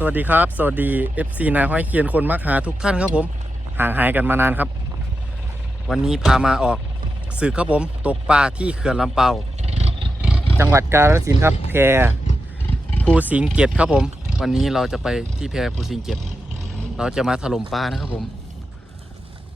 สวัสดีครับ สวัสดี FC นายห้อยเคียนคนมักหาทุกท่านครับผม ห่างหายกันมานานครับ วันนี้พามาออกสื่อครับผม ตกปลาที่เขื่อนลำเปา จังหวัดกาฬสินธุ์ครับ แพภูสิงเกตครับผม วันนี้เราจะไปที่แพภูสิงเกตเราจะมาถล่มปลานะครับผม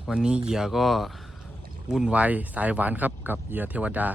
วันนี้เหยื่อก็วุ่นวายสายหวานครับกับเหยื่อเทวดา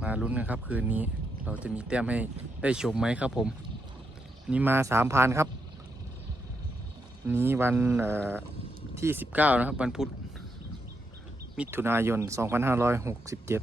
มาลุ้นกันครับคืนนี้เราจะมีแต้มให้ได้ชมไหมครับผม นี่มาสามพันครับ นี้วันที่สิบเก้านะครับ วันพุธมิถุนายนสองพันห้าร้อยหกสิบเจ็ด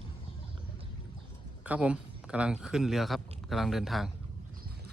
ครับผมกำลังขึ้นเรือครับกำลังเดินทาง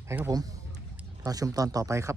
ไปครับผม เราชมตอนต่อไปครับ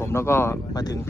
ผมแล้วก็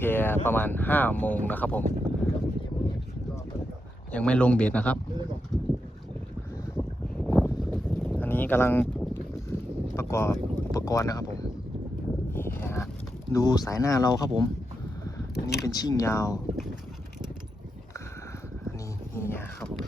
มาถึงเพประมาณห้าโมงนะครับผม ยังไม่ลงเบ็ดนะครับ อันนี้กำลังประกอบอุปกรณ์นะครับผม ดูสายหน้าเราครับผม อันนี้เป็นชิ่งยาว อันนี้นี่นะครับผม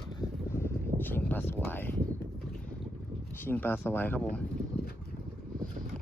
ชิ่งปลาสวายชิ่งปลาสวายครับผม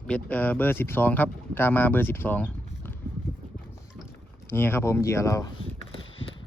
เบ็ดเออเบอร์สิบสองครับ กามาเบอร์สิบสอง นี่ครับผมเหยื่อเรา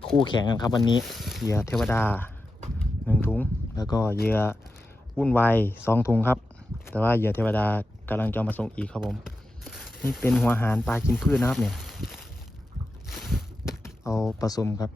คู่แข่งกันครับวันนี้เหยื่อเทวดาหนึ่งถุง แล้วก็เหยื่อวุ่นวายสองถุงครับ แต่ว่าเหยื่อเทวดากำลังจะมาส่งอีกครับผม นี่เป็นหัวหารปลากินพืชนะครับเนี่ย เอาผสมครับ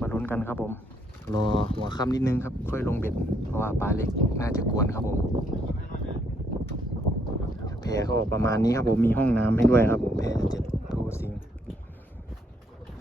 มาลุ้นกันครับผม รอหัวค่ำนิดนึงครับ ค่อยลงเบ็ด เพราะว่าปลาเล็กน่าจะกวนครับผมแพรก็ประมาณนี้ครับผมมีห้องน้ำให้ด้วยครับผมแพเจ็ด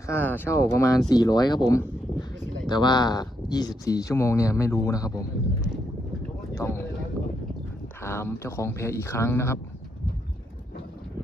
ค่าเช่าประมาณ 400 ครับผม แต่ว่า 24 ชั่วโมงเนี่ยไม่รู้นะครับผม ต้องถามเจ้าของแพอีกครั้งนะครับ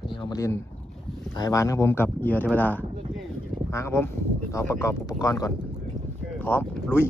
นี่เรามาเล่นสายวานครับผมกับเหยื่อเทวดา มาครับผม เราประกอบอุปกรณ์ก่อน พร้อมลุย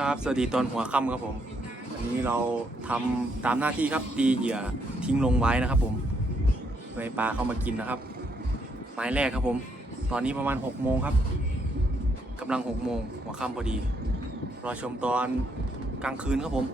ครับ สวัสดีตอนหัวค่ำครับผมอันนี้เราทำตามหน้าที่ครับตีเหยื่อทิ้งลงไว้นะครับ ผมเพื่อให้ปลาเข้ามากินนะครับ ไม้แรกครับผม ตอนนี้ประมาณ6โมงครับกำลัง6โมงหัวค่ำพอดีรอชมตอนกลางคืนครับผม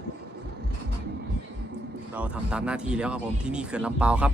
เราทำตามหน้าที่แล้วครับผมที่นี่เขื่อนลำเปาครับ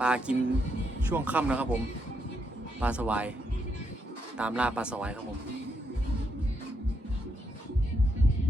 ปลากินช่วงค่ำนะครับผม ปลาสวาย ตามล่าปลาสวายครับผม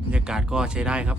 บรรยากาศก็ใช้ได้ครับ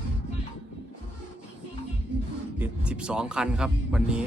เด็ด12 คันครับ วันนี้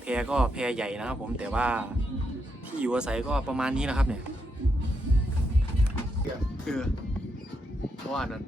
แพก็แพใหญ่นะครับผมแต่ว่าที่อยู่อาศัยก็ประมาณนี้แหละครับเนี่ยคือเพราะว่านั้น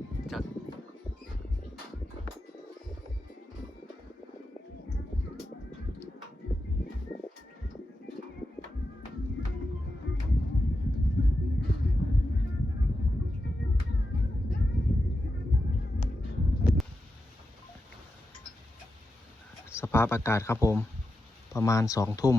สภาพอากาศครับผม ประมาณสองทุ่ม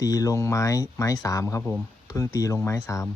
ตีลงไม้ไม้สามครับผม เพิ่งตีลงไม้สาม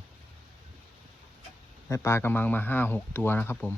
ได้ปลากำลังมาห้าหกตัวนะครับผม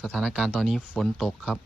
สถานการณ์ตอนนี้ฝนตกครับ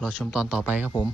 เราชมตอนต่อไปครับผม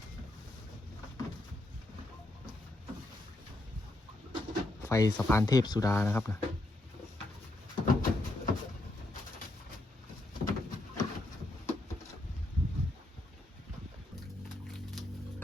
ไฟสะพานเทพสุดานะครับนะ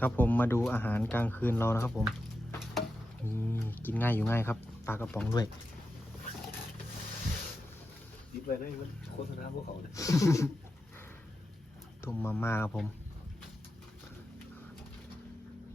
ครับผมมาดูอาหารกลางคืนเรานะครับผมนี่กินง่ายอยู่ง่ายครับปลากระป๋องด้วยดิบไปได้มันโฆษณาพวกเขาเนี่ยต้มมาม่าครับผม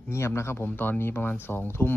เงียบนะครับผมตอนนี้ประมาณสองทุ่ม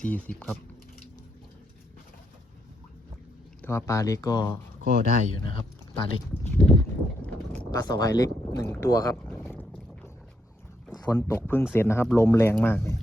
สี่สิบครับแต่ว่าปลาเล็กก็ก็ได้อยู่นะครับ ปลาเล็กปลาสวายเล็กหนึ่งตัวครับฝ นตกเพิ่งเสร็จนะครับ ลมแรงมากเลย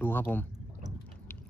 ดูครับผม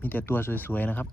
มีแต่ตัวสวยๆนะครับ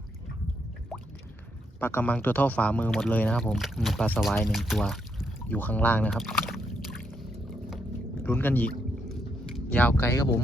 ปลากระมังตัวเท่าฝ่ามือหมดเลยนะครับ ผมมีปลาสวายหนึ่งตัวอยู่ข้างล่างนะครับลุ้นกันอีก ยาวไกลครับผม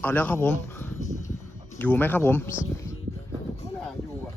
เอาแล้วครับผม อยู่ไหมครับผม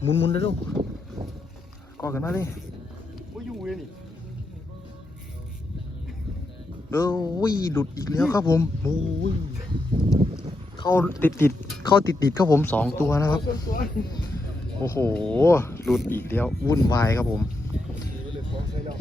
หมุนหมุนๆเลยลูกกอกันมาเลย เออวิหลุดอีกแล้วครับผมโอ้ยเข้าติดติดๆเข้าติดติดๆครับผมสองตัวนะครับสวยโอ้โหหลุดอีกแล้ววุ่นวายครับผมๆเหลือของใช้แล้ว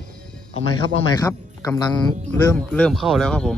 เอาไหมครับ เอาไหมครับกำลังเริ่มเริ่มเข้าแล้วครับผม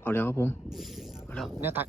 เอาแล้วครับผมเอาแล้วเนี่ยตัก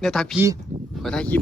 เนี่ยตักพี่ขอถ่ายคลิป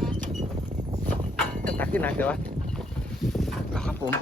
เนี่ยตักขึ้นหนักเดี๋ยววะเอาครับผม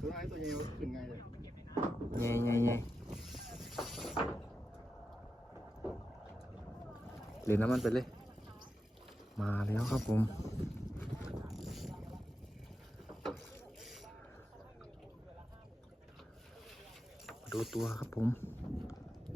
ตัวไหนตัวใหญ่ขึ้นไงเลยไงไงไงเหลือน้ำมันไปเลย มาแล้วครับผมดูตัวครับผม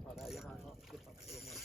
ตัวมัน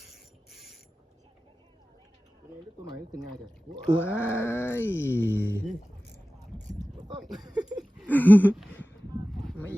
ตัวนี้ตัวไหนขึ้นไงเดี๋ยวว้าย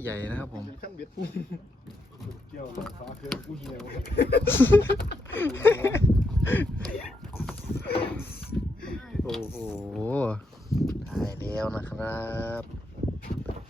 ใหญ่นะครับผม ขั้นเบ็ดเกี่ยวฟ้าเคยกูเหี่ยวโอ้โหได้แล้วนะครับ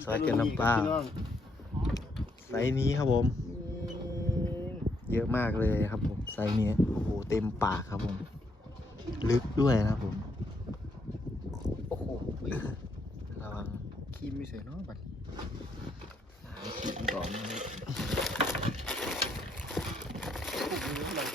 ซอยเกลือน้ำปลาไซส์นี้ครับผม เยอะมากเลยครับผมไซส์นี้โอ้โหเต็มปากครับผม ลึกด้วยนะครับผมโอ้โหระวังคีมไม่ใส่เนาะบัด ครีมก่อนนะครับหลัง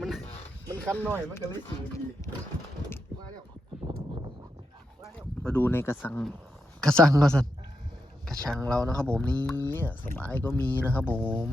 มันมันคันหน่อยมันก็เลยสูดีมาแล้วมาแล้วมาดูในกระสังกระสังก็สันกระชังเรานะครับผมนี่สบายก็มีนะครับผม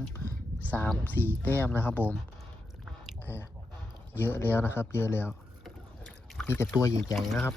สามสี่แต้มนะครับผมเยอะแล้วนะครับ เยอะแล้วมีแต่ตัวใหญ่ๆนะครับ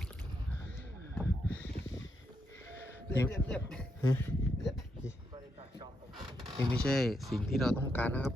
ยบเรียบเรียบนี่ไม่ใช่สิ่งที่เราต้องการนะครับ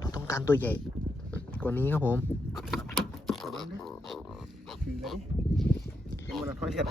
เราต้องการตัวใหญ่ กว่านี้ครับผมขอโทษนะคืออะไรยังมันน้อยเดียว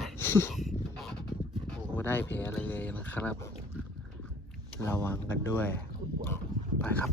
โอ้โหได้แผลเลยนะครับ ระวังกันด้วย ไปครับ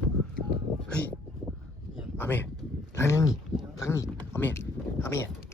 เฮ้ย เอาเมย์ล้างยังนี่ล้างนี่เอาเมย์เอาเมย์ย้อนนะ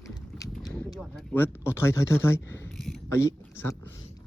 เวิร์ดโอ้ถอยถอยถอยถอยเอาอีกซัด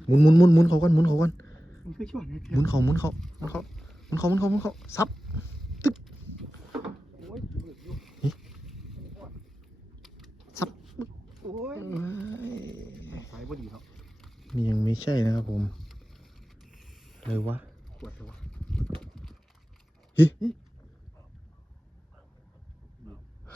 หมุนหมุนหมุนหมุนเขาก่อนหมุนเขาก่อนมันคือย้อนนะหมุนเขาหมุนเขาหมุนเขาหมุนเขาหมุนเขาหมุนเขาซับโอ้ยอยู่ซับโอ้ยสายพอดีครับนี่ยังไม่ใช่นะครับผมเลยวะปวดเลยวะ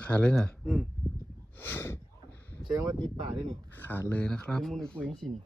ขาดเลยนะอืม แสดงว่าติดป่าได้นี่ขาดเลยนะครับเป็นมูลในกล้วยยังสินี่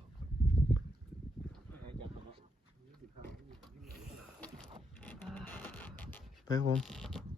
ไปครับผม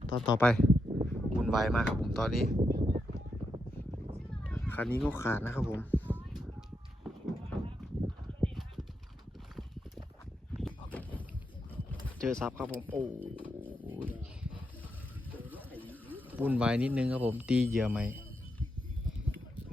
ตอนต่อไปวุ่นวายมากครับผมตอนนี้ คันนี้ก็ขาดนะครับผมเจอซับครับผม โอ้ยวุ่นวายนิดนึงครับผม ตีเหยื่อไหม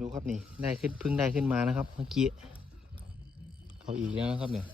ดูครับนี่ได้ขึ้นเพิ่งได้ขึ้นมานะครับ เมื่อกี้เอาอีกแล้วนะครับเนี่ย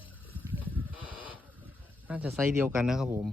น่าจะไซส์เดียวกันนะครับผม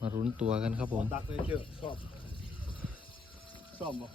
มารุ้นตัวกันครับผมดักเลยเชื่อชอบชอบบ่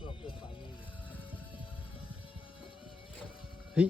ชอบเกินไปนี่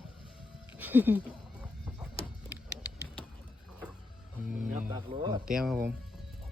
อืมยับดักเลยหมดแต้มครับผม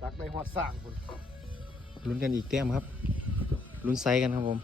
ดักในหัวสร้างคนลุ้นกันอีกแต้มครับลุ้นไซส์กันครับผม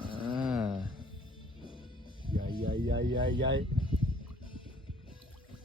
อ่าอย่าใหญ่ใหญ่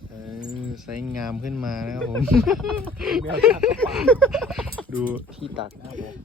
เออไซส์งามขึ้นมานะครับผม แมวจักก็ป่าดูที่ตักนะครับผม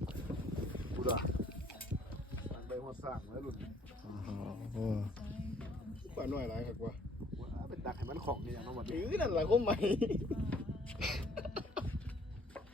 ดูด่ะมันไปหัวสร้างแล้วหลุดโอ้โหป่าน้อยไรครับว่าเป็นดักให้ มันของนี่อย่างนั้นหมดเออนั่นแหละก็ไม่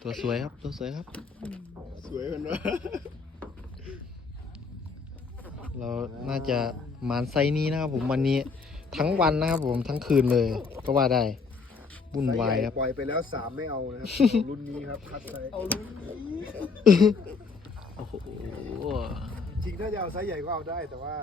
ตัวสวยครับ ตัวสวยครับ สวยกันวะเราน่าจะมานไซส์นี้นะครับผมวันนี้ทั้งวันนะครับผมทั้งคืนเลย ก็ว่าได้วุ่นวายครับปล่อยไปแล้วสามไม่เอานะครับรุ่นนี้ครับคัดไซส์เอารุ่นนี้โอ้โหจริงถ้าจะเอาไซส์ใหญ่ก็เอาได้แต่ว่า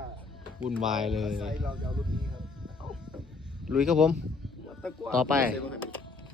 วุ่นวายเลยไซส์เราจะเอารุ่นนี้ครับ ลุยครับผมตะกั่วต่อไป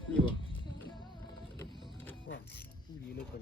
นี่บ่ที่ดีเลยคน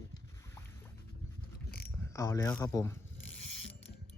เอาแล้วครับผม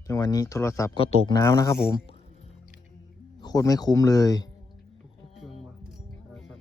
จังหวะนี้โทรศัพท์ก็ตกน้ำนะครับผม โคตรไม่คุ้มเลยเครื่องมาอ่าสั่น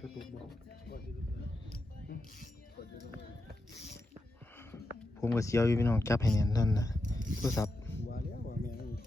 กระตุกบ่กดอยู่ตรงนี้ผมกับเซียวอยู่พี่น้องจับให้แน่นท่านนะโทรศัพท์ ว่าแล้วว่าแม่นี่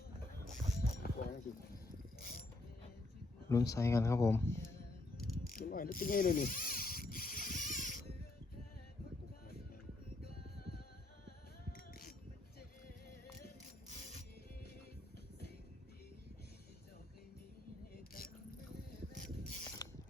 ว่าแล้วสิ ลุ้นไซส์กันครับผมเป็นว่าแล้วเป็นไงเลยนี่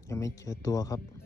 ยังไม่เจอตัวครับ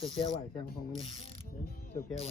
จะแก้วไหวแจ้งฟองนี่เจ้าแก้วไหว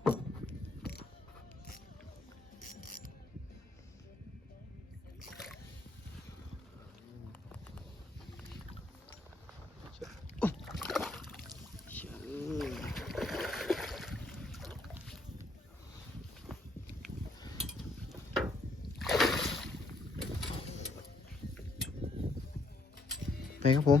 ไปครับผม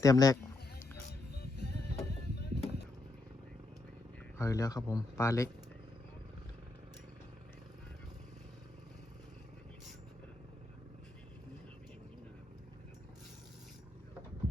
เตรียมแรกเอาอีกแล้วครับผม ปลาเล็ก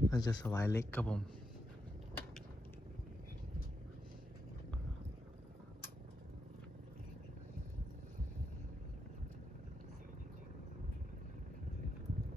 น่าจะสวายเล็กครับผม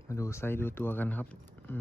มาดูไซส์ดูตัวกันครับ อื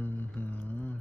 ม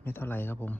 ไม่เท่าไรครับผม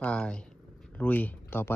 ไปรุยต่อไป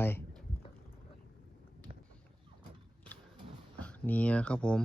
เนี่ยครับผม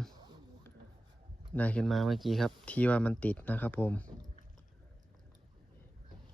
ได้ขึ้นมาเมื่อกี้ครับ ที่ว่ามันติดนะครับผม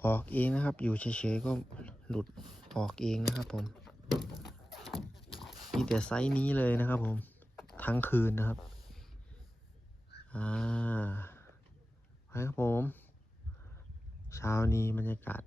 ออกเองนะครับ อยู่เฉยๆก็หลุดออกเองนะครับผม มีแต่ไซส์นี้เลยนะครับผม ทั้งคืนนะครับ อ่าไปครับผม เช้านี้บรรยากาศ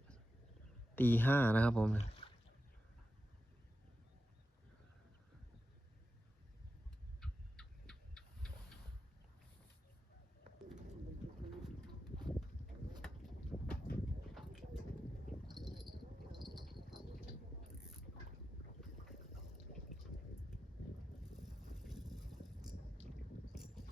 ตีห้านะครับผม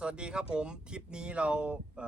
สวัสดีครับผมทริปนี้เราเ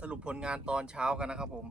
สรุปผลงานตอนเช้ากันนะครับผม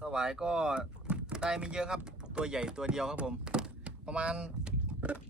สวายก็ได้ไม่เยอะครับ ตัวใหญ่ตัวเดียวครับผม ประมาณ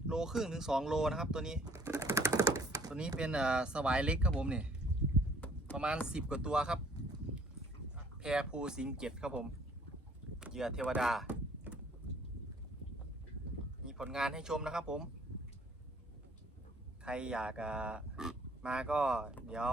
โลครึ่งถึงสองโลนะครับตัวนี้ ตัวนี้เป็นสวายเล็กครับผมเนี่ยประมาณสิบกว่าตัวครับ แพรภูสิงเจ็ดครับผมเหยื่อเทวดา มีผลงานให้ชมนะครับผม ใครอยากอ่ มาก็เดี๋ยว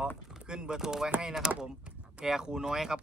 ขึ้นเบอร์โทรไว้ให้นะครับ ผมแพรครูน้อยครับ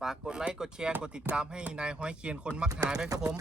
ฝากกดไลค์กดแชร์กดติดตามให้นายห้อยเคียนคนมักหาด้วยครับผม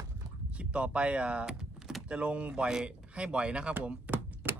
คลิปต่อไปอะจะลงบ่อยให้บ่อยนะครับ ผม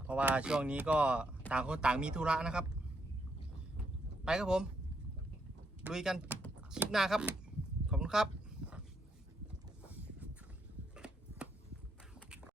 เพราะว่าช่วงนี้ก็ต่างคนต่างมีธุระนะครับ ไปครับผมลุยกันคลิปหน้าครับ ขอบคุณครับ